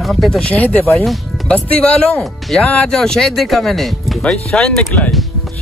यहाँ पे तो शहद है भाइयों। बस्ती वालों यहाँ आ जाओ शहद देखा मैंने। भाई शायद निकला है।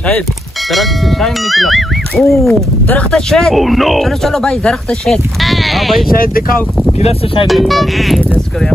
शायद दरख्त से शायद निकला। ओ दरख्त शहद चलो चलो भाई दरख्त शहद हाँ भाई शायद दिखाओ किधर से शायद निकला है? टेस्ट करें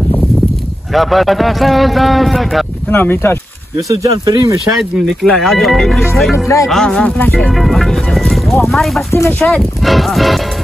मीठा यूसुफ जान फ्री में शायद निकला है। आ जाओ निकला है हाँ हाँ। निकला शहद ओ हमारी बस्ती में शहद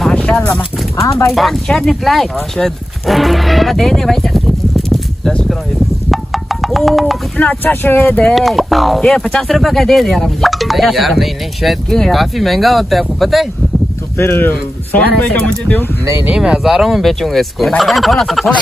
माशाल्लाह हाँ भाई जान शहद निकला है। हाँ शहद थोड़ा दे दे भाई चल। टेस्ट करो ये। ओ कितना अच्छा शहद है। ये पचास रुपए का दे दे यार मुझे। नहीं यार नहीं नहीं शहद क्यों काफ़ी महँगा होता है आपको पता है? फिर सौ रुपए का मुझे दो। नहीं नहीं मैं हज़ारों में बेचूँगा इसको। थोड़ा सा थोड़ा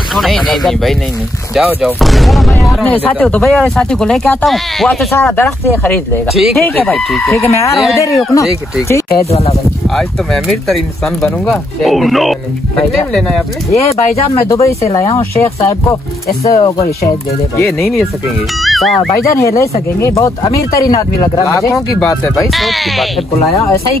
नहीं नहीं नहीं भाई नहीं नहीं जाओ जाओ। अपने साथी दुबई वाले साथी को लेके आता हूँ। वो आपसे सारा दरख्त ये खरीद लेगा। ठीक है, भाई ठीक है। मैं आ रहा हूँ इधर ही रुकना। ठीक है, ठीक है। शहद वाला भाई। आज तो मैं अमीर तरीन इंसान बनूँगा। Oh, कितने में लेना है आपने? ये भाईजान मैं दुबई से लाया हूँ शेख साहब को इससे कोई शहद दे दे ये नहीं ले सकेंगे। भाईजान ये ले सकेंगे। बहुत अमीर तरीन आदमी लग रहा है लाखों की बात है भाई सोच की बात है। को लाया ऐसा ही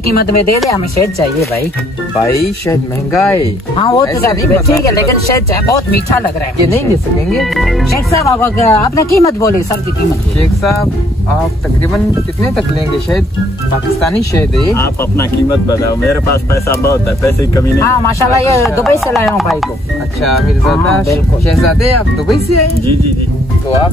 कीमत में दे दे हमें शहद चाहिए भाई। भाई शायद महँगा है हाँ वो तो ठीक है लेकिन। शहद बहुत मीठा लग रहा है ये नहीं ले सकेंगे। शेख साहब आप आपने कीमत बोली सर की कीमत शेख साहब आप तकरीबन कितने तक लेंगे शायद पाकिस्तानी शहद है। आप अपना कीमत बताओ मेरे पास पैसा बहुत है पैसे की कमी नहीं। हाँ माशाल्लाह ये दुबई से लाया हूँ भाई को। अच्छा अमीरजादा हाँ, शहजादे आप दुबई से आए जी जी जी। तो आप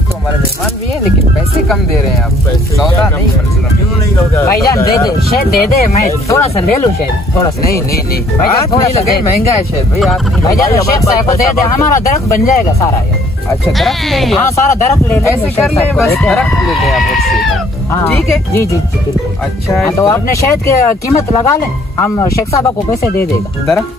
तो हमारे मेहमान भी हैं लेकिन पैसे कम दे रहे हैं आप। पैसे सौदा नहीं। भाई मंजूर क्यों नहीं होगा? भाईजान दे दे शायद दे दे मैं थोड़ा सा ले लूँ शेद थोड़ा सा। नहीं नहीं नहीं। भाईजान, जान थोड़ा सा लगे महँगा है शायद भाई आप भाईजान भाई, शेख साहब को दे दे हमारा दरख्त बन जाएगा सारा। यार अच्छा दरख्त ले हाँ सारा दरख्त ले लेंगे ऐसे कर ले बस। दरख्त ले ले आप ठीक है? जी जी जी बिल्कुल। अच्छा हाँ, तो आपने शायद की कीमत लगा ले। हम शेख साहब को पैसे दे देगा। दरख्त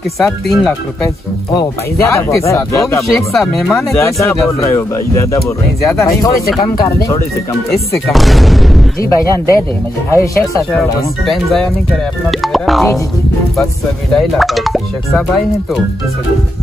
के साथ तीन लाख रुपए। ओ भाई ज़्यादा आपके बोल रहे साथ। हैं। शेख साहब मेहमान है तो ज़्यादा बोल रहे हो भाई ज़्यादा बोल रहे हैं। ज़्यादा थोड़े नहीं थोड़ी से कम कर दे। थोड़े से कम इससे कम। जी भाईजान दे दे मुझे। अरे शेख साहब अच्छा बस टाइम जाया नहीं करे अपना मेरा। जी जी बस अभी ढाई लाख शेख साहब आए हैं तो?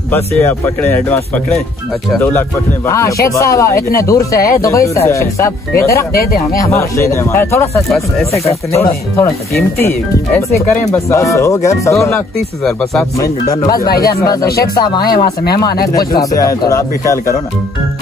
बस ये आप पकड़े एडवांस पकड़े। अच्छा। दो लाख पकड़े हाँ शेख साहब इतने दूर से है दुबई से। शेख साहब। ये दरख्त दे दे हमें हमारा थोड़ा सा बस ऐसे करते नहीं। थोड़ा सा कीमती ऐसे करें बस बस हो गया दो लाख तीस हज़ार बस आप बस। भाईजान बस शेख साहब आए वहाँ से मेहमान है कुछ तो। आप भी ख्याल करो ना।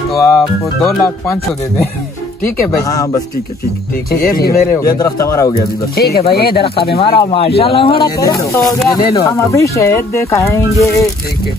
तो आप दो लाख पाँच सौ दे दें। ठीक है भाई। हाँ बस ठीक है ठीक है। ठीक है ये भी मेरे हो ये दरख्त हमारा हो गया अभी बस। ठीक है भाई ये दरख्त अभी हमारा माशाल्लाह हमारा दरख्त हो गया। ले हम अभी शहद दिखाएँगे ठीक है।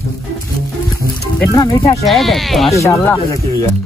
इतना मीठा शहद है? माशाल्लाह।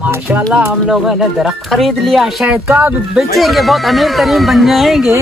माशाल्लाह हम लोगों ने दरख्त खरीद लिया। शहद का बेचेंगे बहुत अमीर तरीन बन जाएँगे।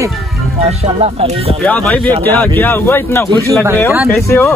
माशाल्लाह क्या भाई ये क्या क्या हुआ? इतना खुश लग रहे हो? कैसे हो?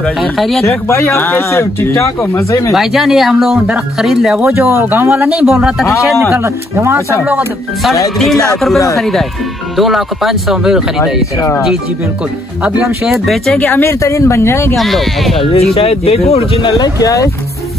शेख भाई आप हाँ, कैसे हो? ठीक ठाक हो? मज़े में? भाईजान ये हम लोग दरख्त खरीद लिया वो जो गाँव वाला नहीं बोल रहा था शहद हाँ। निकल रहा वहाँ से हम लोग साढ़े तीन लाख रुपए में खरीदा है। दो लाख पाँच सौ में खरीदा है अच्छा। जी जी बिल्कुल। अभी हम शहद बेचेंगे अमीर तरीन बन जाएँगे हम लोग। अच्छा शायद देखो ओरिजिनल है क्या है?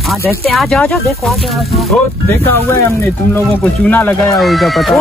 हाँ देखते आ जाओ जाओ। देखो आ जाओ। देखा हुआ है हमने तुम लोगों को चूना लगाया होगा पता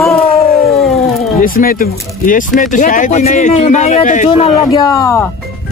इसमें तो इसमें तो शायद तो ही नहीं नहीं चूना भाई तो चूना लग गया।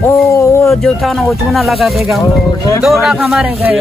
ओ वो जो था ना वो चूना लगा देगा। हम दो लाख हमारे गए।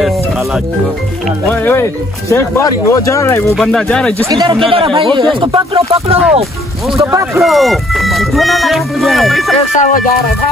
ओए ओए शेख बार वो जा रहा है वो बंदा जा रहा है जिसने इधर किधर है भाई? उसको पकड़ो पकड़ो। उसको पकड़ो। चूना लगा तुझे एक वो जा रहा था